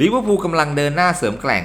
ลิเวอร์พูลกำลังเดินหน้าเสริมแกร่ง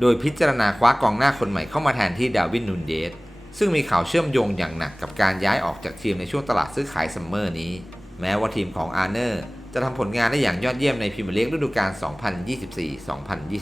โดยพิจารณาคว้ากองหน้าคนใหม่เข้ามาแทนที่ดาวินนูนเยสซึ่งมีข่าวเชื่อมโยงอย่างหนักกับการย้ายออกจากทีมในช่วงตลาดซื้อขายซัมเมอร์นี้ แม้ว่าทีมของอาร์เนอร์จะทำผลงานได้อย่างยอดเยี่ยมในพรีเมียร์ลีกฤดูกาล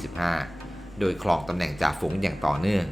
2024-2025 โดยครองตำแหน่งจ่าฝูงอย่างต่อเนื่อง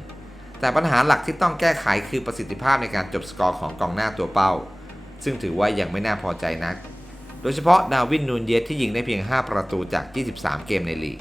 แต่ปัญหาหลักที่ต้องแก้ไขคือประสิทธิภาพในการจบสกอร์ของกองหน้าตัวเป้า ซึ่งถือว่ายังไม่น่าพอใจนัก โดยเฉพาะดาวินนูนเยสที่ยิงได้เพียง 5 ประตูจาก 23 เกมในลีก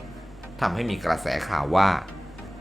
ทำให้มีกระแสข่าวว่า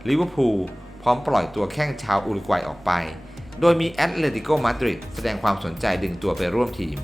ลิเวอร์พูลพร้อมปล่อยตัวแข้งชาวอุรุกวัยออกไป โดยมีแอตเลติโกมาดริดแสดงความสนใจดึงตัวไปร่วมทีม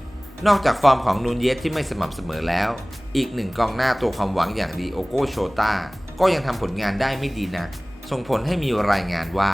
นอกจากฟอร์มของนูนเยสที่ไม่สม่ำเสมอแล้ว อีกหนึ่งกองหน้าตัวความหวังอย่างดีโอโกโชตาก็ยังทำผลงานได้ไม่ดีนัก ส่งผลให้มีรายงานว่า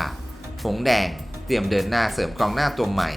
หงแดงเตรียมเดินหน้าเสริมกองหน้าตัวใหม่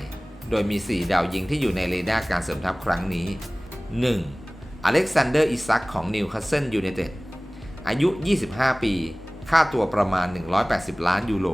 โดยมี 4 ดาวยิงที่อยู่ในเรดาร์การเสริมทัพครั้งนี้ 1. อเล็กซานเดอร์อิซักของนิวคาสเซิลยูไนเต็ดอายุ 25 ปี ค่าตัวประมาณ 180 ล้านยูโร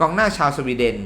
กองหน้าชาวสวีเดน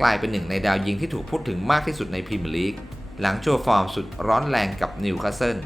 กลายเป็นหนึ่งในดาวยิงที่ถูกพูดถึงมากที่สุดในพรีเมียร์ลีก หลังโชว์ฟอร์มสุดร้อนแรงกับนิวคาสเซิล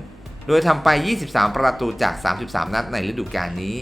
โดยทำไป 23 ประตูจาก 33 นัดในฤดูกาลนี้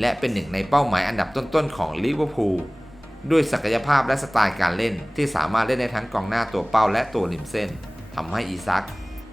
และเป็นหนึ่งในเป้าหมายอันดับต้นๆของลิเวอร์พูล ด้วยศักยภาพและสไตล์การเล่นที่สามารถเล่นได้ทั้งกองหน้าตัวเป้าและตัวริมเส้นทำให้อีซัก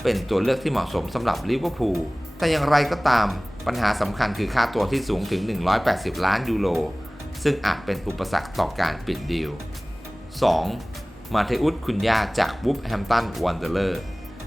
เป็นตัวเลือกที่เหมาะสมสำหรับลิเวอร์พูลแต่อย่างไรก็ตามปัญหาสำคัญคือค่าตัวที่สูงถึง 180 ล้านยูโร ซึ่งอาจเป็นอุปสรรคต่อการปิดดีล 2. มาเทอุสคุนยาจากวูฟแฮมตันวันเดเลอร์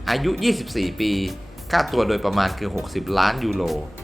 อายุ 24 ปี ค่าตัวโดยประมาณคือ 60 ล้านยูโร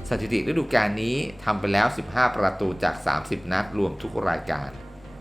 สถิติฤดูกาลนี้ทำไปแล้ว 15 ประตูจาก 30 นัดรวมทุกรายการ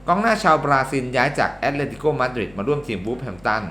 กองหน้าชาวบราซิลย้ายจากแอตเลติโกมาดริดมาร่วมทีมวูฟแฮมตัน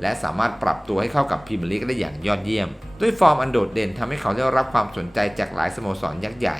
และสามารถปรับตัวให้เข้ากับพรีเมียร์ลีกได้อย่างยอดเยี่ยม ด้วยฟอร์มอันโดดเด่นทำให้เขาได้รับความสนใจจากหลายสโมสรยักษ์ใหญ่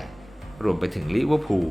รวมไปถึงลิเวอร์พูล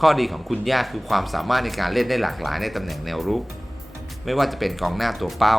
ข้อดีของคุณย่าคือความสามารถในการเล่นได้หลากหลายในตำแหน่งแนวรุก ไม่ว่าจะเป็นกองหน้าตัวเป้า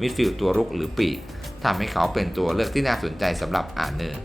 มิดฟิลด์ตัวรุกหรือปีกทำให้เขาเป็นตัวเลือกที่น่าสนใจสำหรับอาเนอร์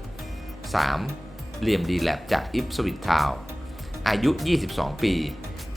3. เหลี่ยมดีแลบจากอิปสวิตทาวอายุ 22 ปี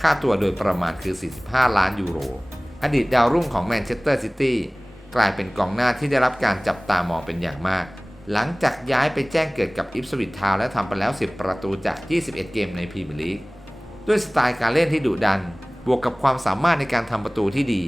ค่าตัวโดยประมาณคือ 45 ล้านยูโร อดีตดาวรุ่งของแมนเชสเตอร์ซิตี้กลายเป็นกองหน้าที่ได้รับการจับตามองเป็นอย่างมาก หลังจากย้ายไปแจ้งเกิดกับอิปสวิตทาวและทำไปแล้ว 10 ประตูจาก 21 เกมในพรีเมียร์ลีก ด้วยสไตล์การเล่นที่ดุดัน บวกกับความสามารถในการทำประตูที่ดี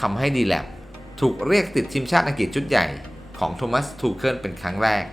ทำให้ดีแลบถูกเรียกติดทีมชาติอังกฤษชุดใหญ่ของโทมัสทูเคิลเป็นครั้งแรก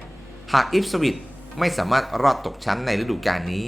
หากอิฟสวิตไม่สามารถรอดตกชั้นในฤดูกาลนี้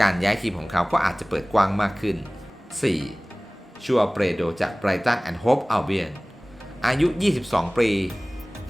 การย้ายทีมของเขาก็อาจจะเปิดกว้างมากขึ้น 4. ชัวเปรโดจากไบรตันแอนด์โฮปอัลเบียนอายุ 22 ปี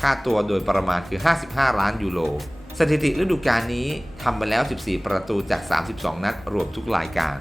ค่าตัวโดยประมาณคือ 55 ล้านยูโร สถิติฤดูกาลนี้ทำไปแล้ว 14 ประตูจาก 32 นัด รวมทุกรายการ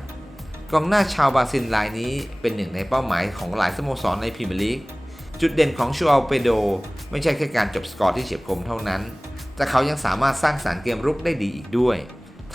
กองหน้าชาวบราซิลรายนี้เป็นหนึ่งในเป้าหมายของหลายสโมสรในพรีเมียร์ลีก จุดเด่นของชัวเปโด ไม่ใช่แค่การจบสกอร์ที่เฉียบคมเท่านั้น แต่เขายังสามารถสร้างสารรค์เกมรุกได้ดีอีกด้วย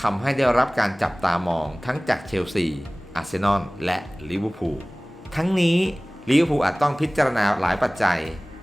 ทำให้ได้รับการจับตามองทั้งจากเชลซี อาร์เซนอล และลิเวอร์พูล ทั้งนี้ลิเวอร์พูลอาจต้องพิจารณาหลายปัจจัย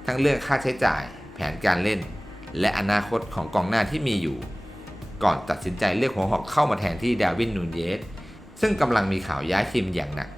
ทั้งเรื่องค่าใช้จ่าย แผนการเล่น และอนาคตของกองหน้าที่มีอยู่ ก่อนตัดสินใจเลือกหัวหอกเข้ามาแทนที่ดาวินนูนเยสซึ่งกำลังมีข่าวย้ายทีมอย่างหนัก